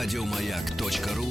Радиомаяк.ру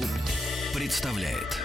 представляет.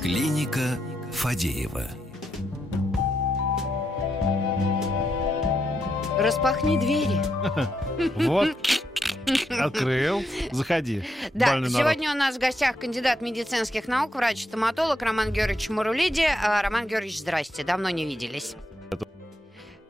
Клиника Фадеева. Распахни двери. Вот. Открыл. Заходи. Да, народ. сегодня у нас в гостях кандидат медицинских наук, врач-стоматолог Роман Георгиевич Мурулиди. А, Роман Георгиевич, здрасте, давно не виделись.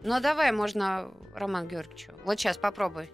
Ну, давай, можно Роман Георгиевичу. Вот сейчас попробуй.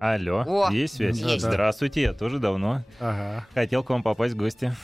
Алло, О, есть связь? есть. Здравствуйте, я тоже давно Ага. хотел к вам попасть в гости.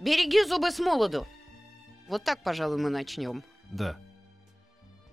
Береги зубы с молоду. Вот так, пожалуй, мы начнем. Да.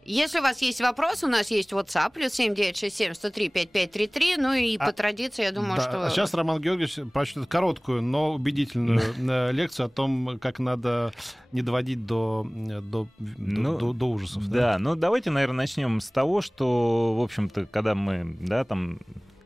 Если у вас есть вопрос, у нас есть WhatsApp, плюс 7967 103 5533. Ну и А- по традиции, я думаю, Да, что... а сейчас Роман Георгиевич прочтет короткую, но убедительную э, лекцию о том, как надо не доводить до, э, до, до- Ну, до- до ужасов. Да, ну давайте, наверное, начнем с того, что, в общем-то, когда мы, да, там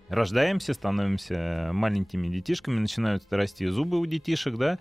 рождаемся, становимся маленькими детишками, начинают расти зубы у детишек, да,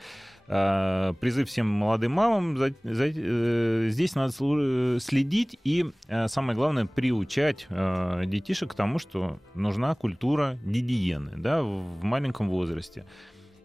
а, призыв всем молодым мамам, за- за- э, здесь надо слу- следить и, э, самое главное, приучать э, детишек к тому, что нужна культура гигиены, да, в в маленьком возрасте.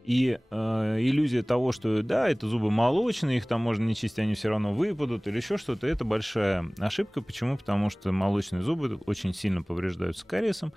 И э, иллюзия того, что да, это зубы молочные, их там можно не чистить, они все равно выпадут или еще что-то, это большая ошибка. Почему? Потому что молочные зубы очень сильно повреждаются кариесом,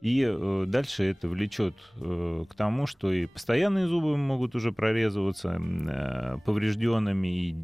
и э, дальше это влечет э, к тому, что и постоянные зубы могут уже прорезываться э, поврежденными, и,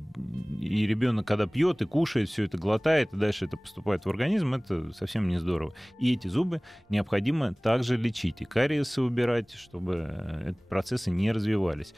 и ребенок, когда пьет и кушает, все это глотает, и дальше это поступает в организм, это совсем не здорово. И эти зубы необходимо также лечить, и кариесы убирать, чтобы э, эти процессы не развивались.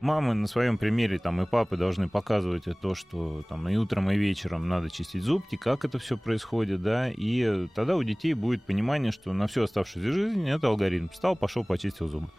Мамы на своем примере там и папы должны показывать то, что там и утром, и вечером надо чистить зубки, как это все происходит, да, и тогда у детей будет понимание, что на всю оставшуюся жизнь это алгоритм. Встал, пошел, почистил зубы.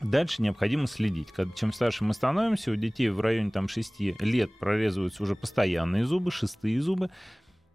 Дальше необходимо следить. Чем старше мы становимся, у детей в районе там, 6 лет прорезываются уже постоянные зубы, шестые зубы,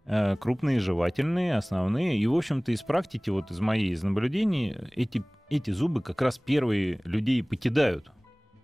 э, крупные, жевательные, основные. И, в общем-то, из практики, вот из моей, из наблюдений, эти, эти зубы как раз первые людей покидают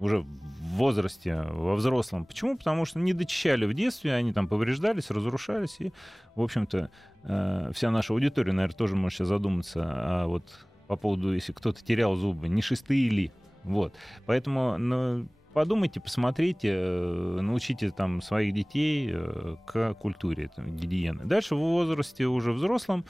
уже в возрасте, во взрослом. Почему? Потому что не дочищали в детстве, они там повреждались, разрушались. И, в общем-то, э, вся наша аудитория, наверное, тоже может сейчас задуматься а вот по поводу, если кто-то терял зубы, не шестые ли. Вот. Поэтому ну, подумайте, посмотрите, э, научите там своих детей э, к культуре там, гигиены. Дальше в возрасте уже взрослом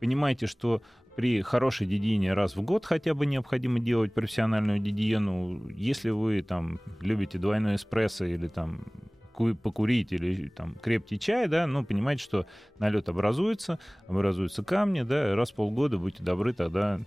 понимаете, что при хорошей гигиене раз в год хотя бы необходимо делать профессиональную гигиену. Если вы там любите двойной эспрессо или там ку- покурить или там крепкий чай, да, ну, понимаете, что налет образуется, образуются камни, да, раз в полгода будьте добры тогда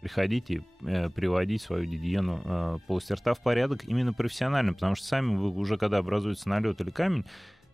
приходите э, приводить свою гигиену э, полости рта в порядок именно профессионально, потому что сами вы уже, когда образуется налет или камень,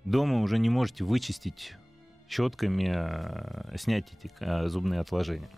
дома уже не можете вычистить щетками, э, снять эти э, зубные отложения.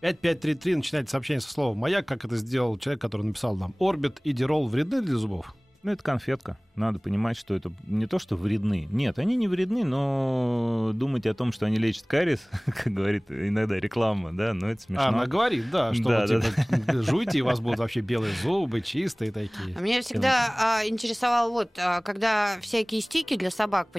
5533 начинает сообщение со слова «Маяк», как это сделал человек, который написал нам. Орбит и Дирол вредны для зубов? Ну, это конфетка. Надо понимать, что это не то, что вредны. Нет, они не вредны, но думать о том, что они лечат кариес, как говорит иногда реклама, да, но это смешно. А, она говорит, да, что Да, вы, типа, жуйте, и у вас будут вообще белые зубы, чистые такие. А Меня всегда а, интересовало вот, а, когда всякие стики для собак по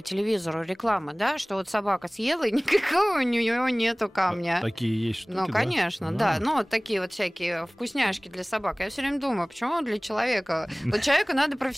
телевизору, реклама, да, что вот собака съела, и никакого у нее нету камня. Такие есть штуки, Ну, да? конечно, да. А. Ну, вот такие вот всякие вкусняшки для собак. Я все время думаю, почему для человека? Вот человеку надо профессионально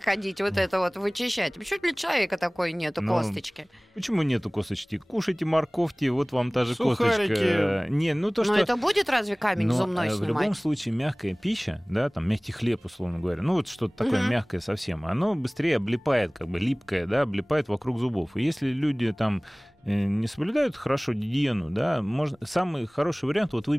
ходить, вот это вот вычищать. Почему для человека такой нету Ну, косточки? Почему нету косточки? Кушайте морковки, вот вам та же Сухарики. косточка. Не, ну то, Но что... это будет разве камень Но, зубной э, в любом снимать? случае мягкая пища, да, там мягкий хлеб, условно говоря, ну вот что-то такое Мгм. мягкое совсем, оно быстрее облипает, как бы липкое, да, облипает вокруг зубов. И если люди там э, не соблюдают хорошо гигиену, да, можно... самый хороший вариант, вот вы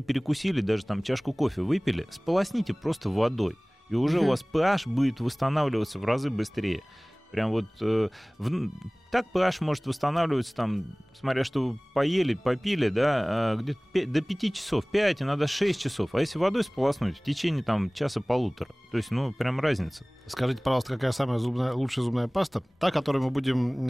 перекусили, даже там чашку кофе выпили, сполосните просто водой, и уже Мгм. у вас pH будет восстанавливаться в разы быстрее. Прям вот э, в- так pH может восстанавливаться там, смотря что вы поели, попили, да, а, где-то пе- до 5 часов, 5, иногда 6 часов. А если водой сполоснуть в течение там часа-полутора, то есть, ну, прям разница. Скажите, пожалуйста, какая самая зубная, лучшая зубная паста? Та, которую мы будем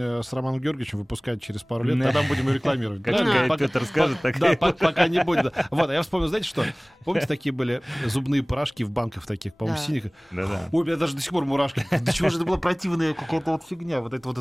э, с Романом Георгиевичем выпускать через пару лет, Да. тогда мы будем ее рекламировать. Как Да, Гай пока- Петр скажет, так Да, пока не будет. Вот, а я вспомнил, знаете что? Помните, такие были зубные порошки в банках таких, по-моему, Да. синих? Да-да. Ой, у меня даже до сих пор мурашки. Да чего же это была противная какая-то вот фигня? Вот это вот,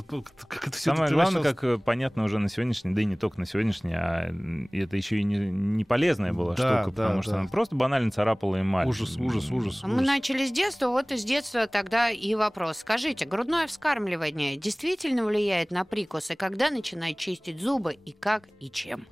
все Самое главное, как э, понятно уже на сегодняшний, да и не только на сегодняшний, а это еще и не, полезная была штука, потому что она просто банально царапала эмаль. Ужас, ужас, ужас. Мы начали с детства, вот из детства тогда и вопрос. Скажите, грудное вскармливание действительно влияет на прикус, и когда начинать чистить зубы, и как, и чем?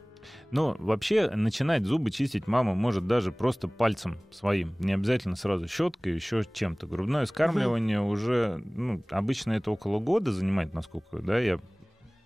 Но вообще начинать зубы чистить мама может даже просто пальцем своим. Не обязательно сразу щеткой, еще чем-то. Грудное скармливание уже, ну, обычно это около года занимает, насколько, да, я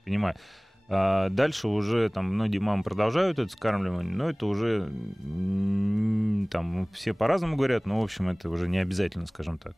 понимаю. А дальше уже там многие мамы продолжают это скармливание, но это уже там все по-разному говорят, но в общем это уже не обязательно, скажем так.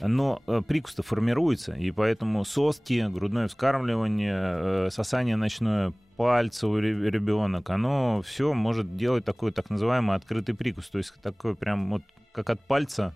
Но э, прикус-то формируется, и поэтому соски, грудное вскармливание, э, сосание ночное пальца у ре- ребенок, оно все может делать такой так называемый открытый прикус, то есть такой прям вот как от пальца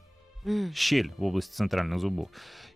Щель в области центральных зубов.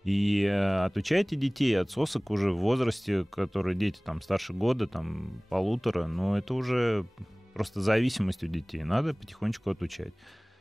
И э, отучайте детей от сосок уже в возрасте, которые дети там старше года, там полутора, но это уже просто зависимость у детей. Надо потихонечку отучать.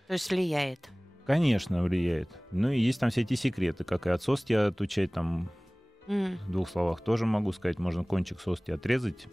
То есть влияет. Конечно, влияет. Ну и есть там все эти секреты, как и от соски отучать, там М. в двух словах тоже могу сказать, можно кончик соски отрезать,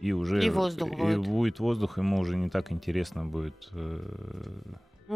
и уже И воздух и будет. будет воздух, ему уже не так интересно будет. э,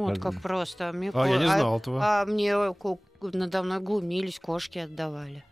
Вот Как- просто. Мне А, я не ко- а- знал этого. А мне ко- надо мной глумились, кошки отдавали.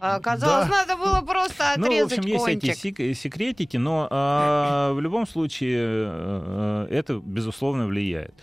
А оказалось, надо было просто Ну, в отрезать общем, есть кончик. эти сек- секретики, но а, в любом случае э, э, это, безусловно, влияет.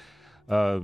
А,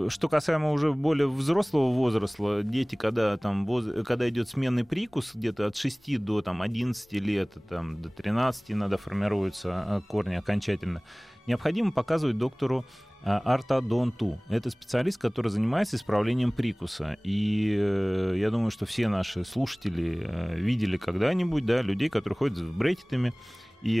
Что касаемо уже более взрослого возраста, дети, когда, там, воз- когда идет сменный прикус, где-то от 6 до там, 11 лет, там, до 13 иногда формируются а, корни окончательно, необходимо показывать доктору а, ортодонту. Это специалист, который занимается исправлением прикуса. И э, я думаю, что все наши слушатели э, видели когда-нибудь да, людей, которые ходят с брекетами. И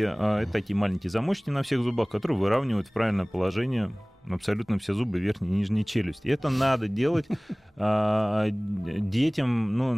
э, это такие маленькие замочки на всех зубах, которые выравнивают в правильное положение абсолютно все зубы верхней и нижней челюсти. Это надо делать а, детям, ну,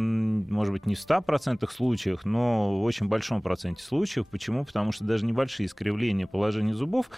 может быть, не в 100% случаях, но в очень большом проценте случаев. Почему? Потому что даже небольшие искривления положения зубов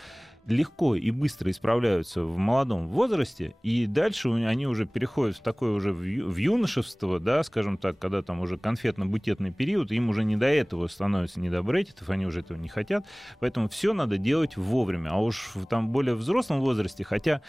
легко и быстро исправляются в молодом возрасте, и дальше они уже переходят в такое уже в юношество, да, скажем так, когда там уже конфетно-букетный период, им уже не до этого становится, не до брекетов, они уже этого не хотят, поэтому все надо делать вовремя, а уж в там более взрослом возрасте, хотя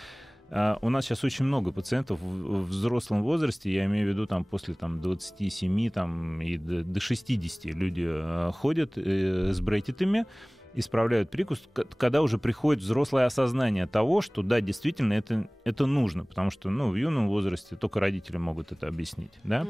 а, у нас сейчас очень много пациентов в взрослом возрасте, я имею в виду там после там 27 там, и до, до 60 люди а, ходят э, с брекетами, исправляют прикус, когда уже приходит взрослое осознание того, что да, действительно это, это нужно, потому что ну, в юном возрасте только родители могут это объяснить. Да?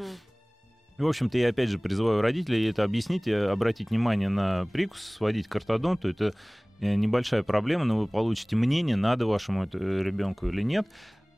И, в общем-то, я опять же призываю родителей это объяснить, обратить внимание на прикус, сводить к ортодонту. Это э, небольшая проблема, но вы получите мнение, надо вашему э, ребенку или нет.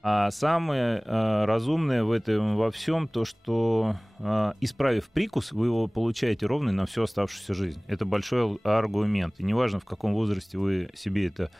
А самое э, разумное в этом во всем то, что э, исправив прикус, вы его получаете ровный на всю оставшуюся жизнь. Это большой аргумент. И неважно, в каком возрасте вы себе это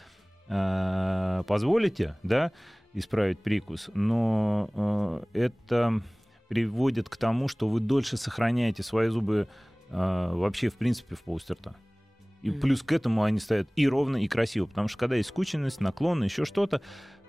э, позволите, да, исправить прикус, но э, это приводит к тому, что вы дольше сохраняете свои зубы э, вообще, в принципе, в полости рта. И Мгм. плюс к этому они стоят и ровно, и красиво. Потому что когда есть скученность, наклон, еще что-то,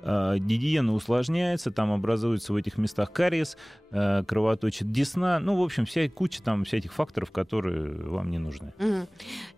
гигиена усложняется, там образуется в этих местах кариес, э, кровоточит десна. Ну, в общем, вся куча там всяких факторов, которые вам не нужны. Мгм.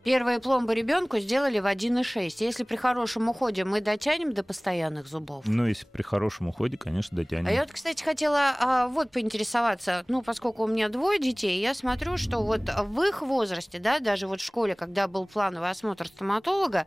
Первые пломбы ребенку сделали в 1,6. Если при хорошем уходе мы дотянем до постоянных зубов. Но если при хорошем уходе, конечно, дотянем. А я вот, кстати, хотела а, вот поинтересоваться, ну, поскольку у меня двое детей, я смотрю, что вот в их возрасте, да, даже вот в школе, когда был плановый осмотр стоматолога,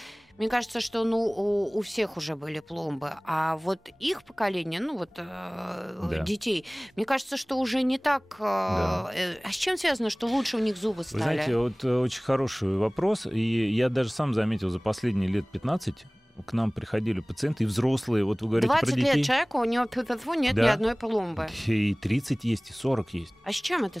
мне кажется, что, ну, у, у всех уже были пломбы, а вот их поколение, ну, вот э, Да. детей, мне кажется, что уже не так... э, Да. э, а с чем связано, что лучше у них зубы Вы стали? знаете, вот э, очень хороший вопрос. И я даже сам заметил за последние лет 15 к нам приходили пациенты и взрослые. Вот вы говорите 20 про детей. лет человеку, у него нет Да. ни одной пломбы. И 30 есть, и 40 есть. А с чем это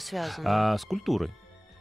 связано? А с культурой.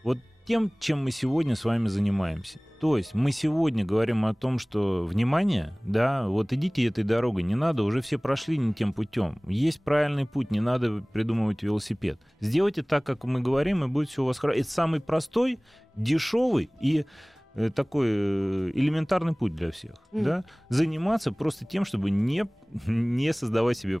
Вот тем, чем мы сегодня с вами занимаемся. То есть мы сегодня говорим о том, что внимание, да, вот идите этой дорогой, не надо, уже все прошли не тем путем. Есть правильный путь, не надо придумывать велосипед. Сделайте так, как мы говорим, и будет все у вас хорошо. Это самый простой, дешевый и э, такой э, элементарный путь для всех. Мгм. Да? Заниматься просто тем, чтобы не, не создавать себе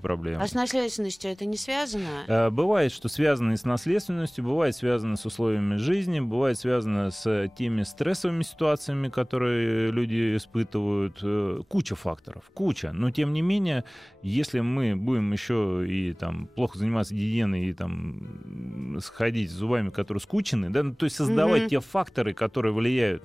проблем. А с наследственностью это не связано? Э, Бывает, что связано и с наследственностью, бывает связано с условиями жизни, бывает связано с теми стрессовыми ситуациями, которые люди испытывают. Э, Куча факторов, куча. Но тем не менее, если мы будем еще и там плохо заниматься гигиеной и там сходить с зубами, которые скучены, да, ну, то есть создавать Мгм. те факторы, которые влияют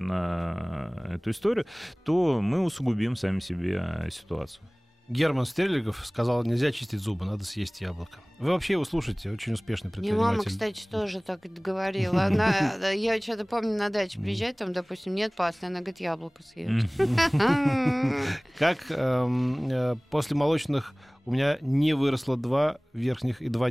на эту историю, то мы усугубим сами себе э, ситуацию. Герман Стерлигов сказал, нельзя чистить зубы, надо съесть яблоко. Вы вообще его слушаете, очень успешный Мне мама, предприниматель. кстати, тоже так говорила. Она, я что-то помню на даче приезжать, там, допустим, нет пасты, она говорит, яблоко съешь. Как эм, э, после молочных у меня не выросло два верхних и два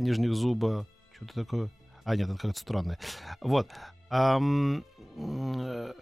нижних зуба. Что-то такое. А, нет, это как-то странное. Вот. Ам, э,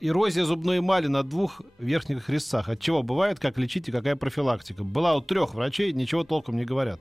эрозия зубной эмали на двух верхних резцах. От чего бывает, как лечить и какая профилактика? Была у трех врачей, ничего толком не говорят.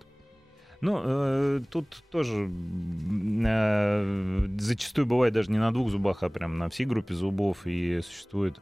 Ну, э, тут тоже э, зачастую бывает даже не на двух зубах, а прям на всей группе зубов. И существуют э,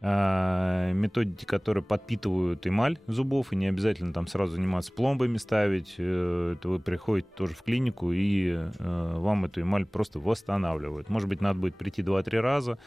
методики, которые подпитывают эмаль зубов, и не обязательно там сразу заниматься пломбами ставить. Э, это вы приходите тоже в клинику, и э, вам эту эмаль просто восстанавливают. Может быть, надо будет прийти 2-3 раза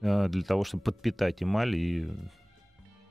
э, для того, чтобы подпитать эмаль и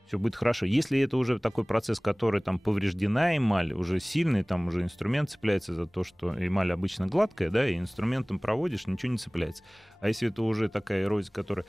все будет хорошо. Если это уже такой процесс, который там повреждена эмаль, уже сильный, там уже инструмент цепляется за то, что эмаль обычно гладкая, да, и инструментом проводишь, ничего не цепляется. А если это уже такая эрозия, которая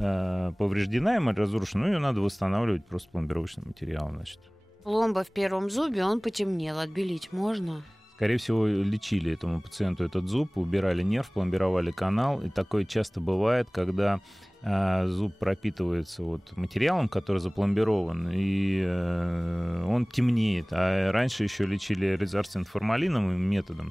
э, повреждена, эмаль разрушена, ну, ее надо восстанавливать просто пломбировочным материалом, значит. Пломба в первом зубе, он потемнел. Отбелить можно? Скорее всего, лечили этому пациенту этот зуб, убирали нерв, пломбировали канал. И такое часто бывает, когда а, зуб пропитывается вот материалом, который запломбирован, и э, он темнеет. А раньше еще лечили резорцин формалиновым методом,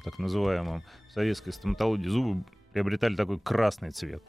так называемым, в советской стоматологии зубы приобретали такой красный цвет.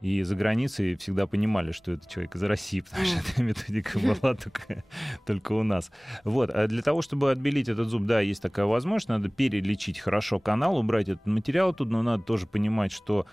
И за границей всегда понимали, что это человек из России, потому что эта методика была только, только у нас. Вот. А для того, чтобы отбелить этот зуб, да, есть такая возможность, надо перелечить хорошо канал, убрать этот материал тут, но надо тоже понимать, что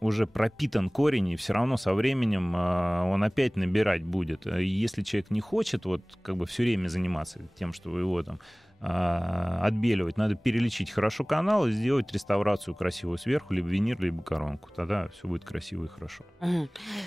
уже пропитан корень, и все равно со временем а, он опять набирать будет. Если человек не хочет вот как бы все время заниматься тем, что его там отбеливать, надо перелечить хорошо канал и сделать реставрацию красивую сверху, либо винир, либо коронку. Тогда все будет красиво и хорошо.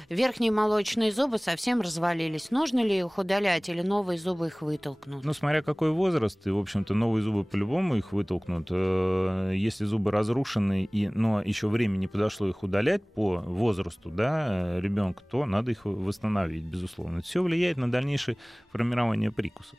Верхние молочные зубы совсем развалились. Нужно ли их удалять или новые зубы их вытолкнут? Ну, смотря какой возраст, и, в общем-то, новые зубы по-любому их вытолкнут. Э, Если зубы разрушены, и, но еще время не подошло их удалять по возрасту да, ребенка, то надо их восстановить, безусловно. Это все влияет на дальнейшее формирование прикуса.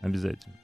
Обязательно.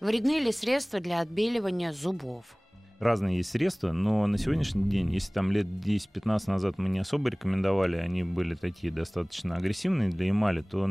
Вредны ли средства для отбеливания зубов? разные есть средства, но на сегодняшний день, если там лет 10-15 назад мы не особо рекомендовали, они были такие достаточно агрессивные для эмали, то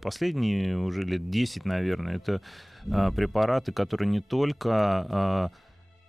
последние уже лет 10, наверное, это а, препараты, которые не только а,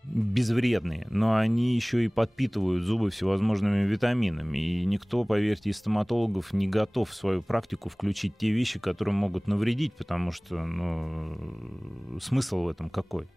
безвредные, но они еще и подпитывают зубы всевозможными витаминами. И никто, поверьте, из стоматологов не готов в свою практику включить те вещи, которые могут навредить, потому что ну, смысл в этом какой?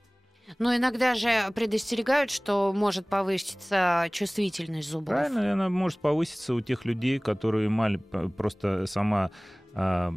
Но иногда же предостерегают, что может повыситься чувствительность зубов. Правильно, она может повыситься у тех людей, которые эмаль просто сама а,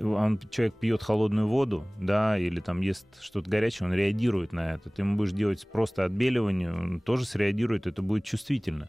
он, человек пьет холодную воду, да, или там ест что-то горячее, он реагирует на это. Ты ему будешь делать просто отбеливание, он тоже среагирует, это будет чувствительно.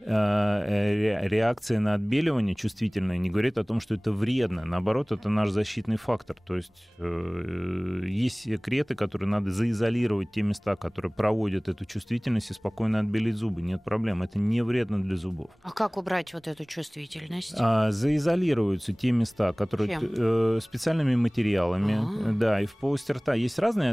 Э, ре- реакция на отбеливание чувствительная не говорит о том, что это вредно. Наоборот, это наш защитный фактор. То есть э, есть секреты, которые надо заизолировать те места, которые проводят эту чувствительность и спокойно отбелить зубы. Нет проблем. Это не вредно для зубов. А как убрать вот эту чувствительность? А, заизолируются те места, которые Чем? э, специальными материалами. А. Да, и в полости рта есть разные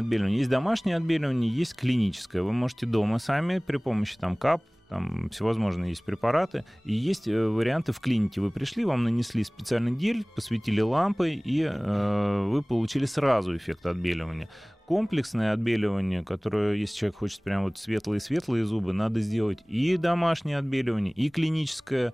отбеливания. Есть домашнее отбеливание, есть клиническое. Вы можете дома сами при помощи там кап, там всевозможные есть препараты. И есть э, варианты в клинике. Вы пришли, вам нанесли специальный гель, посветили лампой, и э, вы получили сразу эффект отбеливания. Комплексное отбеливание, которое, если человек хочет прям вот светлые-светлые зубы, надо сделать и домашнее отбеливание, и клиническое,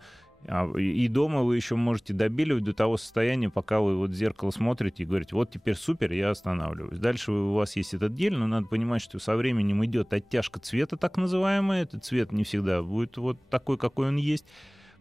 и дома вы еще можете добеливать до того состояния, пока вы вот в зеркало смотрите и говорите, вот теперь супер, я останавливаюсь. Дальше у вас есть этот гель, но надо понимать, что со временем идет оттяжка цвета, так называемая. Этот цвет не всегда будет вот такой, какой он есть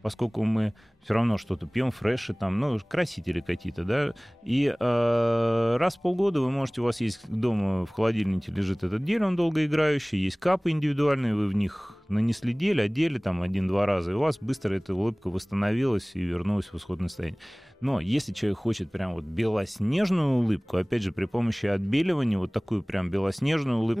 поскольку мы все равно что-то пьем, фреши там, ну, красители какие-то, да, и э, раз в полгода вы можете, у вас есть дома в холодильнике лежит этот гель, он долгоиграющий, есть капы индивидуальные, вы в них нанесли гель, одели там один-два раза, и у вас быстро эта улыбка восстановилась и вернулась в исходное состояние. Но если человек хочет прям вот белоснежную улыбку, опять же, при помощи отбеливания, вот такую прям белоснежную улыбку...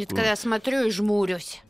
Нет, когда я смотрю и жмурюсь.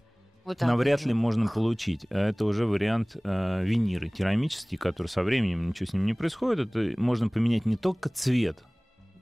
Вот навряд ли можно получить. А это уже вариант э, виниры керамический, который со временем ничего с ним не происходит. Это можно поменять не только цвет,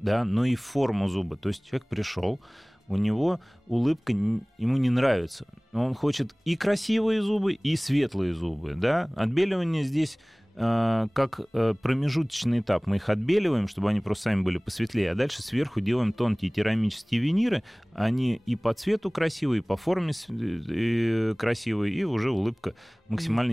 да, но и форму зуба. То есть человек пришел, у него улыбка ему не нравится. Он хочет и красивые зубы, и светлые зубы. Да? Отбеливание здесь как э, промежуточный этап. Мы их отбеливаем, чтобы они просто сами были посветлее, а дальше сверху делаем тонкие керамические виниры. Они и по цвету красивые, и по форме э, красивые, и уже улыбка максимально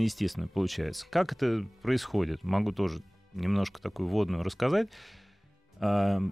естественная получается. Как это происходит? Могу тоже немножко такую вводную рассказать. А,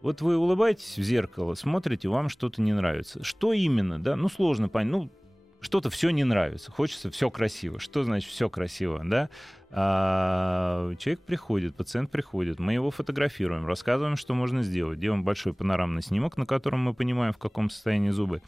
вот вы улыбаетесь в зеркало, смотрите, вам что-то не нравится. Что именно, да? Ну, сложно понять. Ну, что-то все не нравится, хочется все красиво. Что значит все красиво, да? А, человек приходит, пациент приходит, мы его фотографируем, рассказываем, что можно сделать, делаем большой панорамный снимок, на котором мы понимаем, в каком состоянии зубы,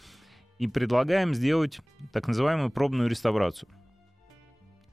и предлагаем сделать так называемую пробную реставрацию.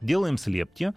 Делаем слепки,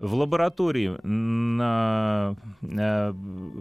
в лаборатории на, на,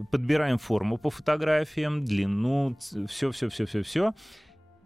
подбираем форму по фотографиям, длину, все,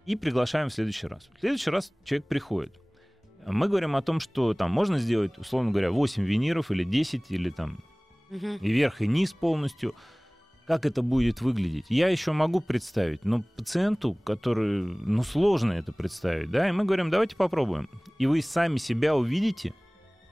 и приглашаем в следующий раз. В следующий раз человек приходит. Мы говорим о том, что там можно сделать, условно говоря, 8 виниров или 10, или там угу. и верх, и низ полностью. Как это будет выглядеть? Я еще могу представить, но пациенту, который, ну, сложно это представить, да, и мы говорим, давайте попробуем. И вы сами себя увидите,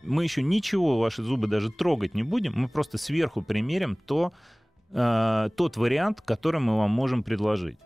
мы еще ничего ваши зубы даже трогать не будем, мы просто сверху примерим то, э, тот вариант, который мы вам можем предложить.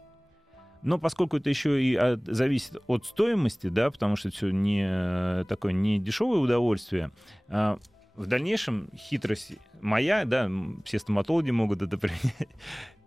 Но поскольку это еще и от, зависит от стоимости, да, потому что это все не такое не дешевое удовольствие, а в дальнейшем хитрость моя, да, все стоматологи могут это принять.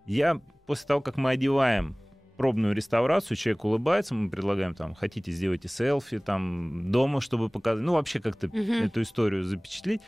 Я после того, как мы одеваем пробную реставрацию, человек улыбается, мы предлагаем там, хотите сделайте селфи там дома, чтобы показать, ну вообще как-то uh-huh. эту историю запечатлеть.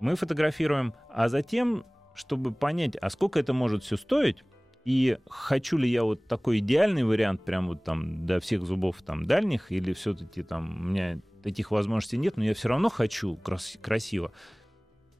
Мы фотографируем, а затем, чтобы понять, а сколько это может все стоить, и хочу ли я вот такой идеальный вариант, прям вот там до всех зубов там дальних, или все-таки там у меня таких возможностей нет, но я все равно хочу крас- красиво.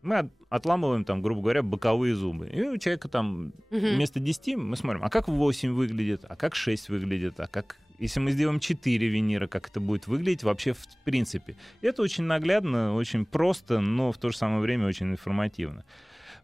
Мы отламываем там, грубо говоря, боковые зубы. И у человека там угу. вместо 10 мы смотрим, а как 8 выглядит, а как 6 выглядит, а как... Если мы сделаем 4 винира, как это будет выглядеть вообще в принципе. Это очень наглядно, очень просто, но в то же самое время очень информативно.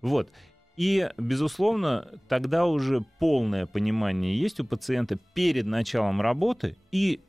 Вот. И, безусловно, тогда уже полное понимание есть у пациента перед началом работы и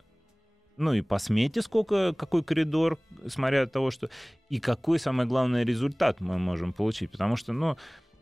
ну и по смете сколько, какой коридор, смотря от того, что... И какой, самое главное, результат мы можем получить. Потому что, ну,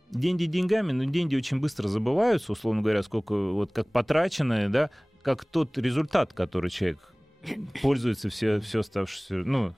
деньги деньгами, но деньги очень быстро забываются, условно говоря, сколько, вот как потраченное, да, как тот результат, который человек пользуется все, все оставшееся, ну,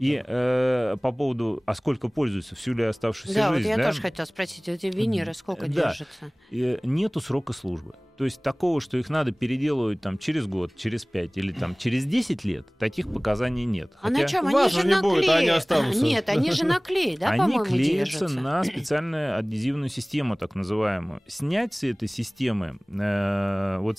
и э, по поводу, а сколько пользуются всю ли оставшуюся да, жизнь? Вот я да, тоже хотела спросить, эти виниры сколько да. держатся? И нету срока службы. То есть такого, что их надо переделывать там через год, через пять или там через 10 лет, таких показаний нет. А Хотя... на чем? Они же не будет, они останутся. Нет, они же наклеят, да, Они клеятся на специальную адгезивную систему, так называемую. Снять с этой системы, э, вот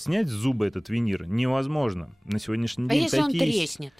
снять с зуба этот винир невозможно на сегодняшний а день. А если такие... он треснет?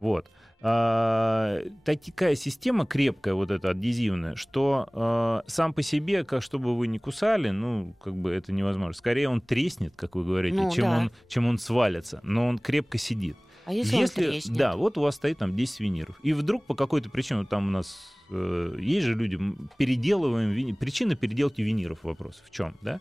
Вот а, такая система крепкая, вот эта адгезивная, что а, сам по себе, как чтобы вы не кусали, ну, как бы это невозможно. Скорее он треснет, как вы говорите, ну, чем, да. он, чем он свалится, но он крепко сидит. А если, если он треснет? Да, вот у вас стоит там 10 виниров. И вдруг по какой-то причине, вот там у нас э, есть же люди, переделываем винир. Причина переделки виниров вопрос в чем, да?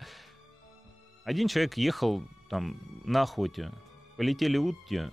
Один человек ехал там на охоте, полетели утки,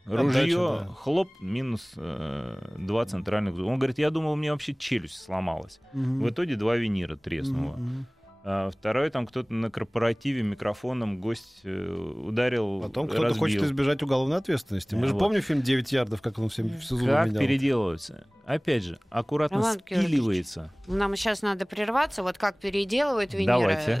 Ружье, да. хлоп, минус э, два центральных зуба. Он говорит, я думал, у меня вообще челюсть сломалась. Угу. В итоге два винира треснуло. Угу. Второй там кто-то на корпоративе микрофоном гость э, ударил. Потом кто-то разбил. хочет избежать уголовной ответственности. Мы Да, же вот. помним фильм «Девять ярдов», как он всем все зубы Как менял. переделываются? Опять же, аккуратно Роман спиливается. Нам сейчас надо прерваться. Вот как переделывают виниры. Давайте,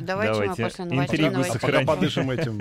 давайте. мы после новостей Интригу новостей. А пока подышим этим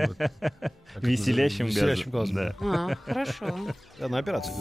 Веселящим называется? веселящим газом. газом. Да. А, хорошо. На операцию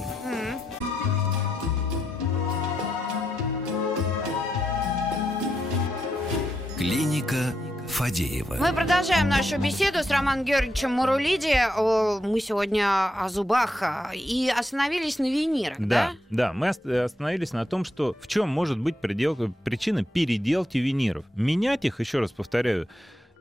Клиника Фадеева. Мы продолжаем нашу беседу с Романом Георгиевичем Мурулиди. О, Мы сегодня о зубах а, и остановились на винирах, да? Да, да, мы ост- остановились на том, что в чем может быть предел- причина переделки виниров. Менять их, еще раз повторяю,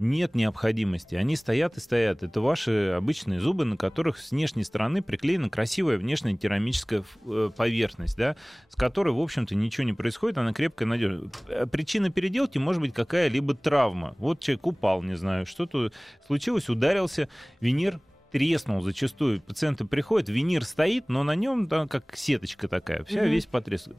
нет необходимости. Они стоят и стоят. Это ваши обычные зубы, на которых с внешней стороны приклеена красивая внешняя керамическая э, поверхность, да, с которой, в общем-то, ничего не происходит, она крепкая, надежная. Э, Причина переделки может быть какая-либо травма. Вот человек упал, не знаю, что-то случилось, ударился, винир треснул зачастую. Пациенты приходят, винир стоит, но на нем там как сеточка такая, вся Мгм. весь потрес.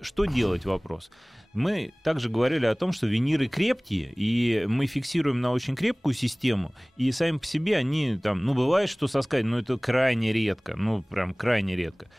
Что делать вопрос? Мы также говорили о том, что виниры крепкие, и мы фиксируем на очень крепкую систему, и сами по себе они там, ну, бывает, что соскать, но это крайне редко, ну, прям крайне редко.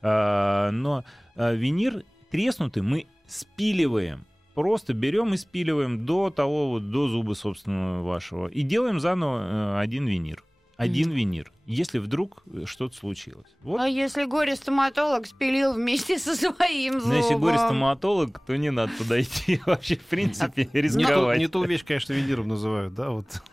А, но а, винир треснутый мы спиливаем. Просто берем и спиливаем до того, вот, до зуба собственного вашего. И делаем заново э, один винир. Один винир, если вдруг э, что-то случилось. Вот. А если горе-стоматолог спилил вместе со своим зубом? если горе-стоматолог, то не надо туда идти вообще, в принципе, рисковать. не ту вещь, конечно, виниром называют, да, вот так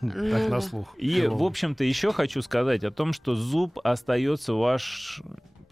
Ну на слух. И, в общем-то, еще хочу сказать о том, что зуб остается ваш...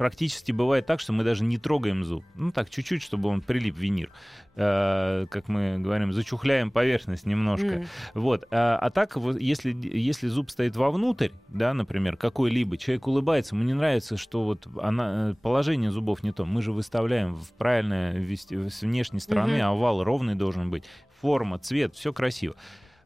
Практически бывает так, что мы даже не трогаем зуб. Ну, так, чуть-чуть, чтобы он прилип винир. Э, как мы говорим, зачухляем поверхность немножко. М. Вот. А, а так, если, если зуб стоит вовнутрь, да, например, какой-либо, человек улыбается, ему не нравится, что вот она, э, положение зубов не то. Мы же выставляем в правильное с внешней стороны, Мгм. овал ровный должен быть, форма, цвет, все красиво.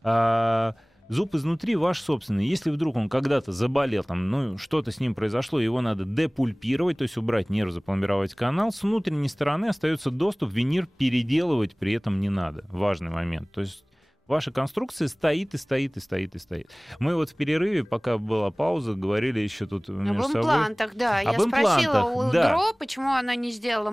А, зуб изнутри ваш собственный. Если вдруг он когда-то заболел, там, ну, что-то с ним произошло, его надо депульпировать, то есть убрать нерв, запломбировать канал, с внутренней стороны остается доступ, винир переделывать при этом не надо. Важный момент. То есть Ваша конструкция стоит и стоит и стоит и стоит. Мы вот в перерыве, пока была пауза, говорили еще тут Об между собой. имплантах, да. Я Об спросила имплантах, у да. Дро, почему она не сделала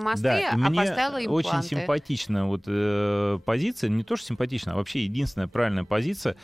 мосты, Да, а мне поставила импланты. очень симпатичная вот э, позиция, не то что симпатичная, а вообще единственная правильная позиция,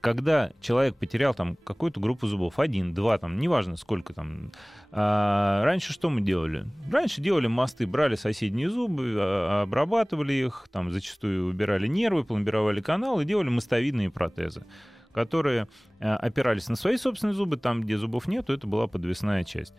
когда человек потерял там какую-то группу зубов, один, два, там, неважно сколько там. А, раньше что мы делали? Раньше делали мосты, брали соседние зубы, а, обрабатывали их, там зачастую убирали нервы, пломбировали канал и делали мостовидные протезы которые э, опирались на свои собственные зубы, там, где зубов нету, это была подвесная часть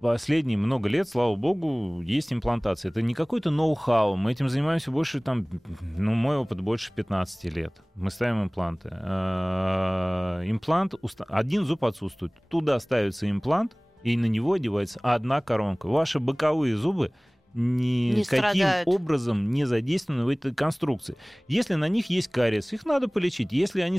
последние много лет, слава богу, есть имплантация. Это не какой-то ноу-хау. Мы этим занимаемся больше, там, ну, мой опыт больше 15 лет. Мы ставим импланты. Э, Имплант, один зуб отсутствует. Туда ставится имплант, и на него одевается одна коронка. Ваши боковые зубы никаким страдают. образом не задействованы в этой конструкции. Если на них есть кариес, их надо полечить. Если они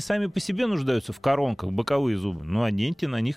сами по себе нуждаются в коронках, боковые зубы, ну, оденьте на них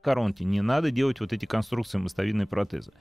коронки. Не надо делать вот эти конструкции мостовидной протезы.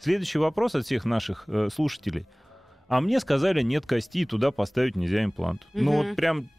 Следующий вопрос от всех наших э, слушателей. А мне сказали, нет кости, туда поставить нельзя имплант. Ну Мгм. вот прям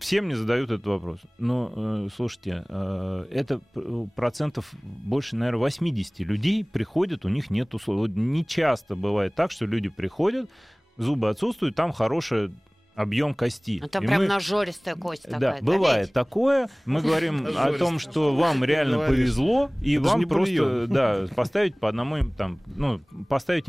всем мне задают этот вопрос. Но, э, слушайте, э, это п- процентов больше, наверное, 80 людей приходят, у них нет условий. Вот не часто бывает так, что люди приходят, зубы отсутствуют, там хороший объем кости. А там И прям мы- нажористая кость такая. да, бывает ведь? такое. Мы говорим о том, что вам реально повезло, и Это вам не просто да, поставить по одному там, ну, поставить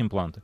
импланты.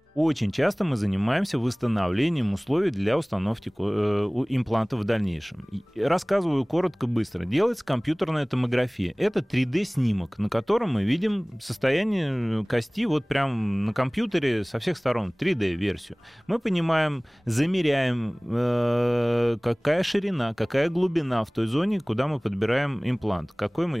Очень часто мы занимаемся восстановлением условий для установки э, имплантов в дальнейшем. Рассказываю коротко, быстро. Делается компьютерная томография. Это 3D-снимок, на котором мы видим состояние э, кости вот прям на компьютере со всех сторон, 3D-версию. Мы понимаем, замеряем, э, какая ширина, какая глубина в той зоне, куда мы подбираем имплант, какой мы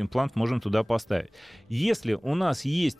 имплант можем туда поставить. Если у нас есть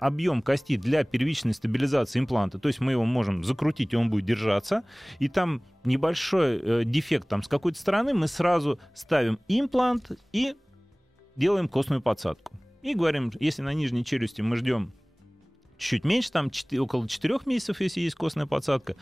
объем кости для первичной стабилизации импланта, то есть мы его можем закрутить, и он будет держаться, и там небольшой э, дефект там с какой-то стороны, мы сразу ставим имплант и делаем костную подсадку. И говорим, если на нижней челюсти мы ждем чуть меньше, там чет- около 4 месяцев, если есть костная подсадка,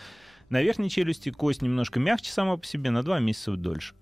На верхней челюсти кость немножко мягче сама по себе, на 2 месяца дольше.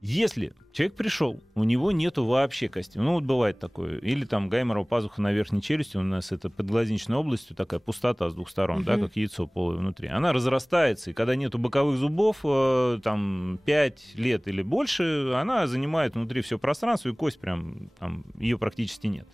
Если человек пришел, у него нету вообще кости, ну вот бывает такое, или там гайморова пазуха на верхней челюсти, у нас это подглазничной областью такая пустота с двух сторон, uh-huh. да, как яйцо полое внутри, она разрастается, и когда нету боковых зубов, э, там 5 лет или больше, она занимает внутри все пространство, и кость прям, там, ее практически нет.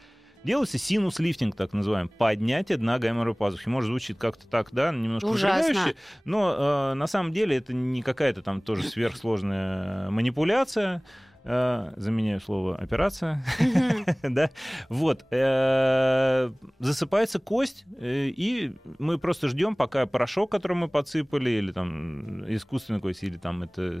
Делается синус-лифтинг, так называемый, поднятие дна гайморовой пазухи. Может, звучит как-то так, да, немножко ужасающе, но э, на самом деле это не какая-то там тоже сверхсложная манипуляция. Э, заменяю слово операция, да, вот, э, засыпается кость, э, и мы просто ждем, пока порошок, который мы подсыпали, или там искусственная кость, или там это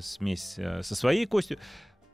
смесь со своей костью,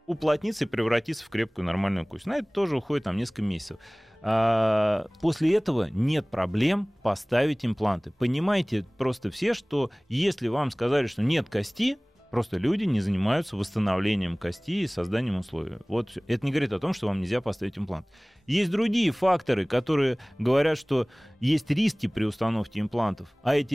уплотнится и превратится в крепкую нормальную кость. На это тоже уходит там несколько месяцев. А, после этого нет проблем поставить импланты. Понимаете просто все, что если вам сказали, что нет кости, просто люди не занимаются восстановлением кости и созданием условий. Вот это не говорит о том, что вам нельзя поставить имплант. Есть другие факторы, которые говорят, что есть риски при установке имплантов, а эти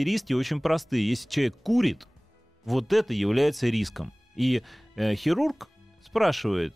риски очень простые. Если человек курит, вот это является риском. И э, хирург спрашивает,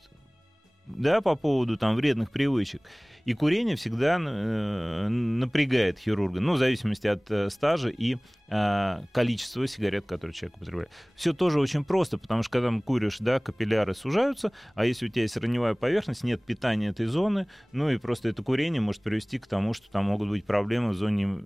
да, по поводу там вредных привычек. И курение всегда э, напрягает хирурга, ну, в зависимости от э, стажа и э, количества сигарет, которые человек употребляет. Все тоже очень просто, потому что когда куришь, да, капилляры сужаются, а если у тебя есть раневая поверхность, нет питания этой зоны, ну и просто это курение может привести к тому, что там могут быть проблемы в зоне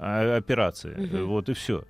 операции. Угу. Вот и все.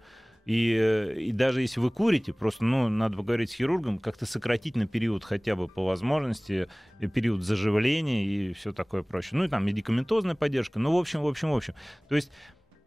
И, э, и даже если вы курите, просто, ну, надо поговорить с хирургом, как-то сократить на период хотя бы по возможности, э, период заживления и все такое прочее. Ну, и там медикаментозная поддержка. Ну, в общем, в общем, в общем. То есть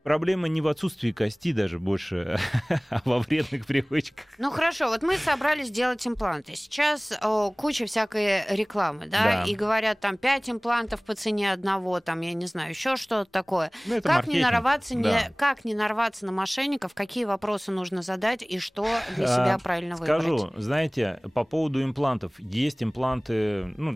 проблема не в отсутствии кости даже больше, а во вредных привычках. Ну хорошо, вот мы собрались сделать импланты. Сейчас о, куча всякой рекламы, да? да, и говорят там 5 имплантов по цене одного, там, я не знаю, еще что-то такое. Ну, как, не нарваться, да. не, как не нарваться на мошенников, какие вопросы нужно задать и что для себя а, правильно выбрать? Скажу, знаете, по поводу имплантов. Есть импланты, ну,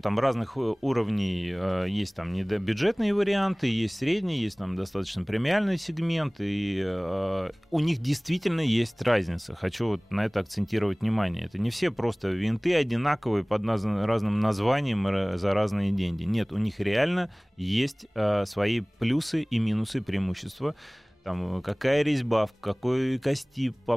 там разных э, уровней. Э, есть там бюджетные варианты, есть средние, есть там достаточно премиальный сегмент и э, у них действительно есть разница. Хочу вот на это акцентировать внимание. Это не все просто винты одинаковые под наз... разным названием за разные деньги. Нет, у них реально есть э, свои плюсы и минусы, преимущества там, какая резьба, в какой кости по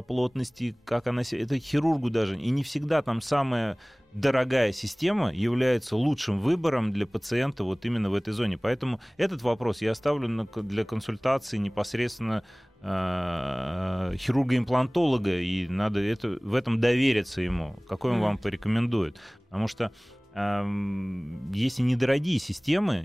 плотности, как она... Это хирургу даже. И не всегда там самая дорогая система является лучшим выбором для пациента вот именно в этой зоне. Поэтому этот вопрос я оставлю для консультации непосредственно э, хирурга-имплантолога, и надо это, в этом довериться ему, какой он mm. вам порекомендует. Потому что э, есть и недорогие системы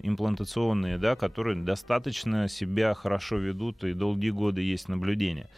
имплантационные, да, которые достаточно себя хорошо ведут, и долгие годы есть наблюдение.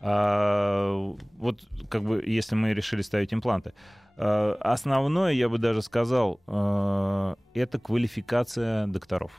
А, вот как бы если мы решили ставить импланты. Э, основное, я бы даже сказал, э, это квалификация докторов.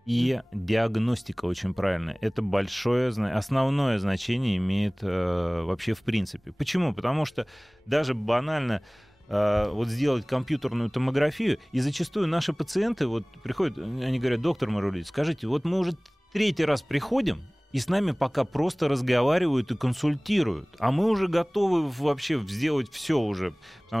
И диагностика очень правильная. Это большое, основное значение имеет э, вообще в принципе. Почему? Потому что даже банально вот сделать компьютерную томографию, и зачастую наши пациенты вот приходят, они говорят, доктор Марулит, скажите, вот мы уже третий раз приходим, и с нами пока просто разговаривают и консультируют. А мы уже готовы вообще сделать все уже. Потому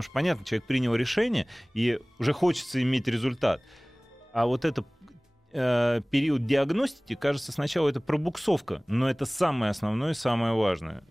что, понятно, человек принял решение, и уже хочется иметь результат. А вот это э, период диагностики, кажется, сначала это пробуксовка, но это самое основное и самое важное.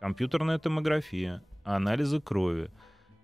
Компьютерная томография, анализы крови,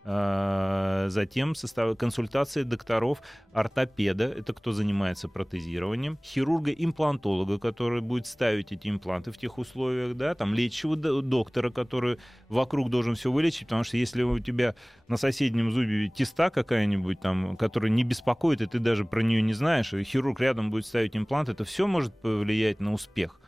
затем состав... консультации докторов, ортопеда, это кто занимается протезированием, хирурга-имплантолога, который будет ставить эти импланты в тех условиях, да, там лечащего доктора, который вокруг должен все вылечить, потому что если у тебя на соседнем зубе теста какая-нибудь там, которая не беспокоит, и ты даже про нее не знаешь, и хирург рядом будет ставить имплант, это все может повлиять на успех.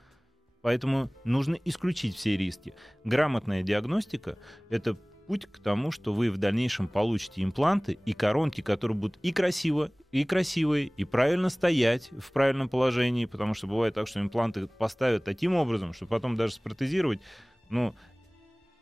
Поэтому нужно исключить все риски. Грамотная диагностика — это путь к тому, что вы в дальнейшем получите импланты и коронки, которые будут и красиво, и красивые, и правильно стоять в правильном положении, потому что бывает так, что импланты поставят таким образом, что потом даже спротезировать, ну,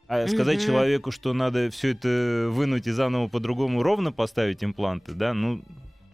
а сказать mm-hmm. человеку, что надо все это вынуть и заново по-другому ровно поставить импланты, да, ну,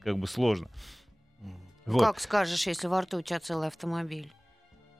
как бы сложно. Вот. Как скажешь, если во рту у тебя целый автомобиль?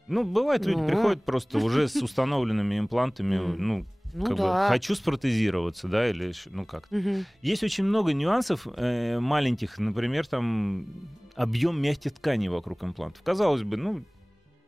Ну, бывает, люди Ну. приходят просто уже с установленными имплантами, ну, Ну как бы, да. хочу спротезироваться, да, или ну как. Мгм. Есть очень много нюансов э, маленьких, например, там объем мягких тканей вокруг имплантов. Казалось бы, ну,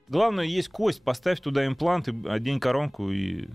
главное, есть кость, поставь туда имплант, и одень коронку и...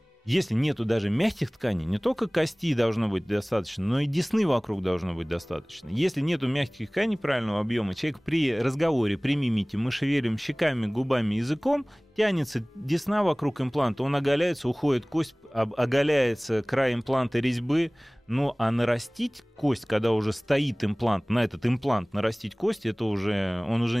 Если нету даже мягких тканей, не только кости должно быть достаточно, но и десны вокруг должно быть достаточно. Если нету мягких тканей правильного объема, человек при разговоре, при мимике, мы шевелим щеками, губами, языком, тянется десна вокруг импланта, он оголяется, уходит кость, оголяется край импланта резьбы, ну а нарастить кость, когда уже стоит имплант, на этот имплант нарастить кость, это уже, он уже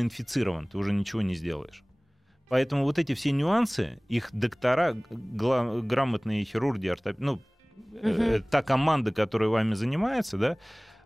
инфицирован, ты уже ничего не сделаешь. Поэтому вот эти все нюансы, их доктора, гла- грамотные хирурги, ортоп- ну, э, та команда, которая вами занимается, да,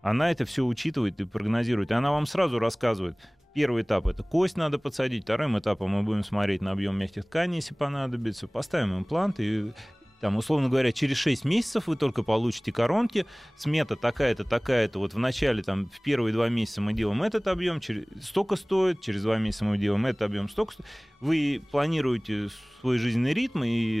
она это все учитывает и прогнозирует. И она вам сразу рассказывает, Первый этап это кость надо подсадить, вторым этапом мы будем смотреть на объем мягких тканей, если понадобится, поставим имплант и там, условно говоря, через 6 месяцев вы только получите коронки. Смета такая-то, такая-то. Вот в начале, там, в первые два месяца мы делаем этот объем, через... столько стоит, через два месяца мы делаем этот объем, столько стоит. Вы планируете свой жизненный ритм и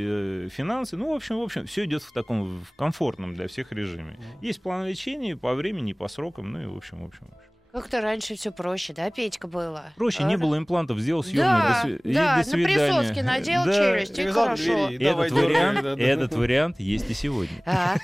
э, финансы. Ну, в общем, в общем, все идет в таком в комфортном для всех режиме. Есть план лечения по времени, по срокам, ну и в общем, в общем, в общем. Как-то раньше все проще, да, Петька, было? Проще, А? не было имплантов, сделал съемный. Да, до, сви- и да, до на присоски надел Да. челюсть, и хорошо. двери, Этот вариант, да, да. этот вариант есть и сегодня. А,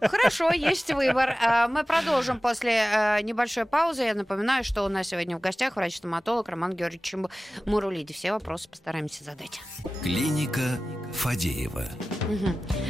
Хорошо, есть выбор. А, Мы продолжим после а, небольшой паузы. Я напоминаю, что у нас сегодня в гостях врач-стоматолог Роман Георгиевич Му- Мурулиди. Все вопросы постараемся задать. Клиника Фадеева.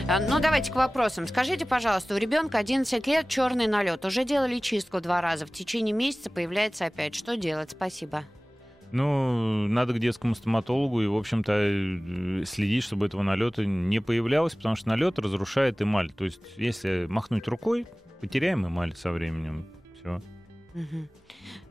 А, Ну, давайте к вопросам. Скажите, пожалуйста, у ребенка 11 лет черный налет. Уже делали чистку два раза. В течение месяца появляется опять. Что делать? Спасибо. Ну, надо к детскому стоматологу и, в общем-то, э, следить, чтобы этого налета не появлялось, потому что налет разрушает эмаль. То есть, если махнуть рукой, потеряем эмаль со временем. Все.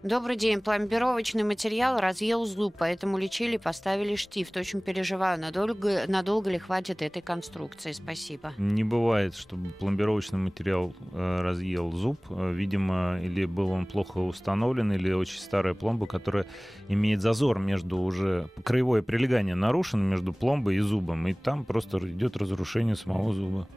Добрый день. Пломбировочный материал разъел зуб, поэтому лечили, поставили штифт. Очень переживаю, надолго, надолго ли хватит этой конструкции. Спасибо. Не бывает, чтобы пломбировочный материал э, разъел зуб. Э, Видимо, или был он плохо установлен, или очень старая пломба, которая имеет зазор между уже краевое прилегание нарушено между пломбой и зубом, и там просто идет разрушение самого зуба.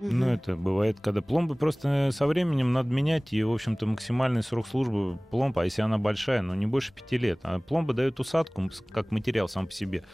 Ну, это бывает, когда пломбы просто со временем надо менять, и, в общем-то, максимальный срок службы пломбы, а если она большая, ну, не больше пяти лет. А пломба дает усадку как материал сам по себе.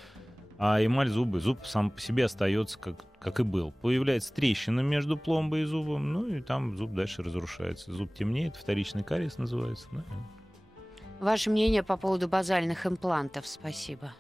А эмаль зубы, зуб сам по себе остается как, как и был. Появляется трещина между пломбой и зубом, ну, и там зуб дальше разрушается. Зуб темнеет, вторичный кариес называется. и- Ваше мнение по поводу базальных имплантов? Спасибо.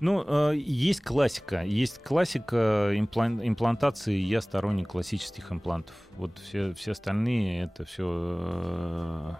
Ну, э, есть классика. Есть классика имплан- имплантации. Я сторонник классических имплантов. Вот все, все остальные это все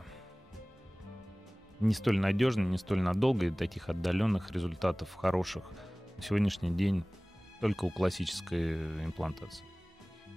не столь надежно, не столь надолго, и таких отдаленных результатов хороших на сегодняшний день только у классической имплантации.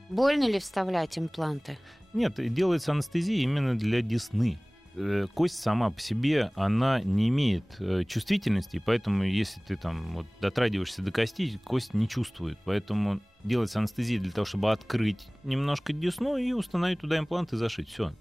Больно ли вставлять импланты? Нет, делается анестезия именно для десны. Э, Кость сама по себе, она не имеет э, чувствительности, поэтому если ты там вот, дотрагиваешься до кости, кость не чувствует. Поэтому делается анестезия для того, чтобы открыть немножко десну и установить туда имплант и зашить. Все.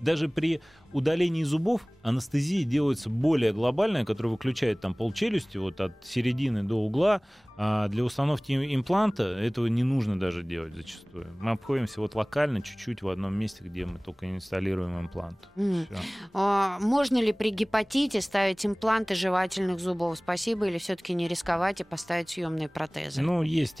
Даже при удалении зубов анестезия делается более глобальная, которая выключает там полчелюсти вот от середины до угла. А для установки им- импланта этого не нужно даже делать зачастую. Мы обходимся вот локально чуть-чуть в одном месте, где мы только инсталируем имплант. Всё. А, можно ли при гепатите ставить импланты жевательных зубов? Спасибо. Или все-таки не рисковать и поставить съемные протезы? Ну, есть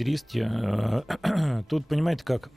риски. Э, Тут, понимаете, как...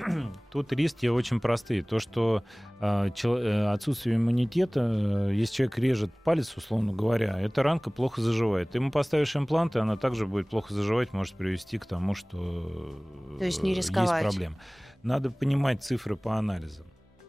Тут риски очень простые. То, что э, чел- э, отсутствие иммунитета, э, если человек режет палец, условно говоря, эта ранка плохо заживает. Ты ему поставишь импланты, она также будет плохо заживать, может привести к тому, что То есть не э, рисковать. есть проблема. Надо понимать цифры по анализам.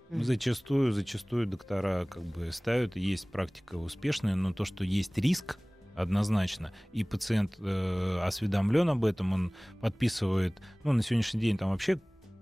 Зачастую, зачастую доктора как бы ставят, есть практика успешная, но то, что есть риск, однозначно, и пациент э, осведомлен об этом, он подписывает, ну, на сегодняшний день там вообще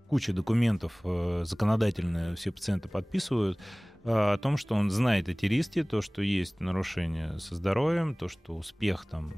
куча документов э, законодательные все пациенты подписывают э, о том, что он знает эти риски, то, что есть нарушение со здоровьем, то, что успех там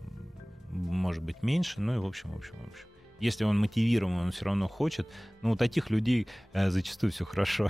может быть меньше, ну и в общем, в общем, в общем. Если он мотивирован, он все равно хочет. Но у таких людей э, зачастую все хорошо.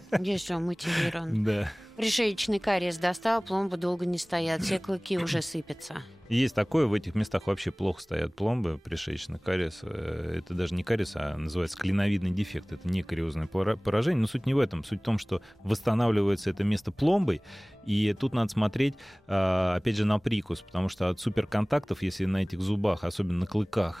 Если он мотивирован. Да. Пришеечный кариес достал, пломбы долго не стоят, все клыки уже сыпятся. Есть такое, в этих местах вообще плохо стоят пломбы, пришеечный кариес. Э, это даже не кариес, а называется клиновидный дефект. Это не кариозное поражение. Но суть не в этом. Суть в том, что восстанавливается это место пломбой. И тут надо смотреть, а, опять же, на прикус. Потому что от суперконтактов, если на этих зубах, особенно на клыках,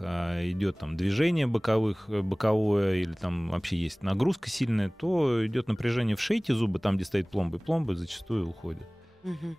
а, идет там движение боковых, э, боковое или там вообще есть нагрузка сильная, то идет напряжение в шейте зуба, там, где стоит пломба. И пломбы зачастую уходят. Угу.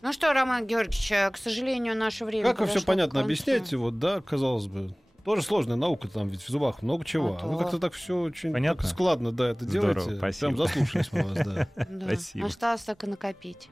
Ну что, Роман Георгиевич, э, к сожалению, наше время Как вы все понятно объясняете, вот, да, казалось бы. Тоже сложная наука, там ведь в зубах много чего. А, а вы как-то так все очень Понятно? Так складно, да, это Здорово, делаете. Спасибо. Прям заслушались мы вас, да. Спасибо. Осталось только накопить.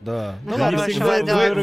Да. Ну, ну ладно, в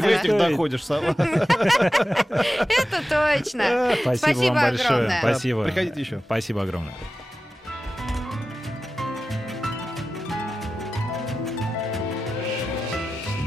этих доходишь сама. Это точно. Спасибо вам большое. Спасибо. Приходите еще. Спасибо огромное.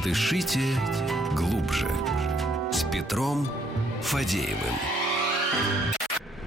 Дышите глубже. С Петром Фадеевым.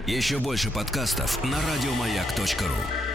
Еще больше подкастов на радиомаяк.ру.